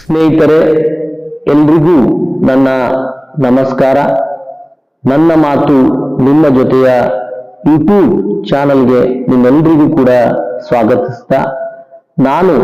ಸ್ನೇಹಿತರೆ, ಎಲ್ರಿಗೂ ನನ್ನ ನಮಸ್ಕಾರ. ನನ್ನ ಮಾತು ನಿಮ್ಮ ಜೊತೆಯ ಯೂಟ್ಯೂಬ್ ಚಾನಲ್ಗೆ ನಿಮ್ಮೆಲ್ಲರಿಗೂ ಕೂಡ ಸ್ವಾಗತಿಸ್ತಾ. ನಾನು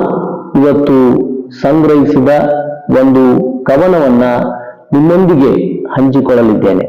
ಇವತ್ತು ಸಂಗ್ರಹಿಸಿದ ಒಂದು ಕವನವನ್ನ ನಿಮ್ಮೊಂದಿಗೆ ಹಂಚಿಕೊಳ್ಳಲಿದ್ದೇನೆ.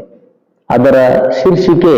ಅದರ ಶೀರ್ಷಿಕೆ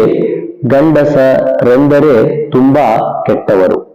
ಗಂಡಸರೆಂದರೆ ತುಂಬಾ ಕೆಟ್ಟವರು.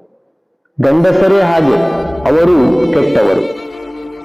ಗಂಡಸರೇ ಹಾಗೆ, ಅವರು ಕೆಟ್ಟವರು.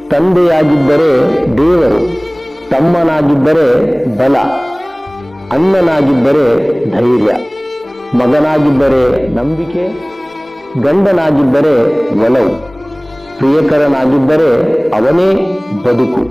ತಂದೆಯಾಗಿದ್ದರೆ ದೇವರು, ತಮ್ಮನಾಗಿದ್ದರೆ ಬಲ, ಅಣ್ಣನಾಗಿದ್ದರೆ ಧೈರ್ಯ, ಮಗನಾಗಿದ್ದರೆ ನಂಬಿಕೆ, ಗಂಡನಾಗಿದ್ದರೆ ಒಲವು, ಪ್ರಿಯಕರನಾಗಿದ್ದರೆ ಅವನೇ ಬದುಕು.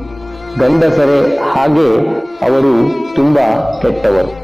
ಗಂಡಸರೇ ಹಾಗೆ, ಅವರು ತುಂಬಾ ಕೆಟ್ಟವರು.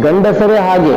ಗಂಡಸರೇ ಹಾಗೆ.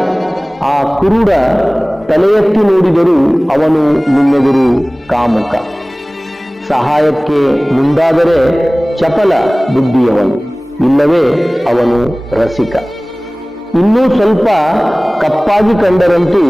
ಆ ಕುರುಡ ತಲೆಯೆತ್ತಿ ನೋಡಿದರೂ ಅವನು ನಿನ್ನೆದುರು ಕಾಮುಕ. ಸಹಾಯಕ್ಕೆ ಮುಂದಾದರೆ ಚಪಲ ಬುದ್ಧಿಯವನು, ಇಲ್ಲವೇ ಅವನು ರಸಿಕ. ಇನ್ನೂ ಸ್ವಲ್ಪ ಕಪ್ಪಾಗಿ ಕಂಡರಂತೂ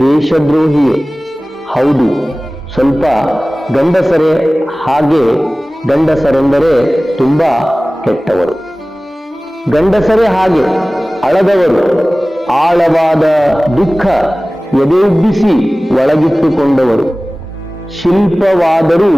ದೇಶದ್ರೋಹಿಯೇ. ಹೌದು, ಸ್ವಲ್ಪ ಗಂಡಸರೇ ಹಾಗೆ, ಗಂಡಸರೆಂದರೆ ತುಂಬಾ ಕೆಟ್ಟವರು. ಗಂಡಸರೇ ಹಾಗೆ ಅಳದವರು. ಆಳವಾದ ದುಃಖ ಎದೆಯುಬ್ಬಿಸಿ ಒಳಗಿಟ್ಟುಕೊಂಡವರು. ಶಿಲ್ಪವಾದರೂ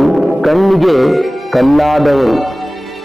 ಕಣ್ಣಿಗೆ ಕಲ್ಲಾದವರು.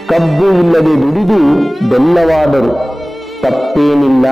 ಕಬ್ಬು ಇಲ್ಲದೆ ದುಡಿದು ಬೆಲ್ಲವಾದರು. ತಪ್ಪೇನಿಲ್ಲ.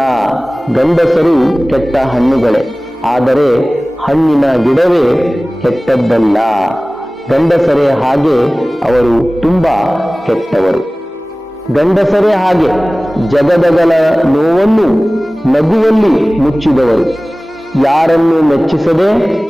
ಗಂಡಸರು ಕೆಟ್ಟ ಹಣ್ಣುಗಳೇ. ಆದರೆ ಹಣ್ಣಿನ ಗಿಡವೇ ಕೆಟ್ಟದ್ದಲ್ಲ. ಗಂಡಸರೇ ಹಾಗೆ ಅವರು ತುಂಬಾ ಕೆಟ್ಟವರು. ಗಂಡಸರೇ ಹಾಗೆ ಜಗದಗಲ ನೋವನ್ನು ನಗುವಲ್ಲಿ ಮುಚ್ಚಿದವರು. ಯಾರನ್ನು ಮೆಚ್ಚಿಸದೆ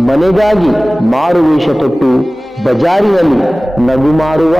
ಮನೆಗಾಗಿ ಮಾರುವೇಷ ತೊಟ್ಟು ಬಜಾರಿನಲ್ಲಿ ನಗು ಮಾರುವ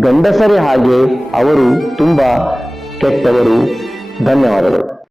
ಗಂಡಸರೇ ಹಾಗೆ ಅವರು ತುಂಬಾ ಕೆಟ್ಟವರು. ಧನ್ಯವಾದಗಳು.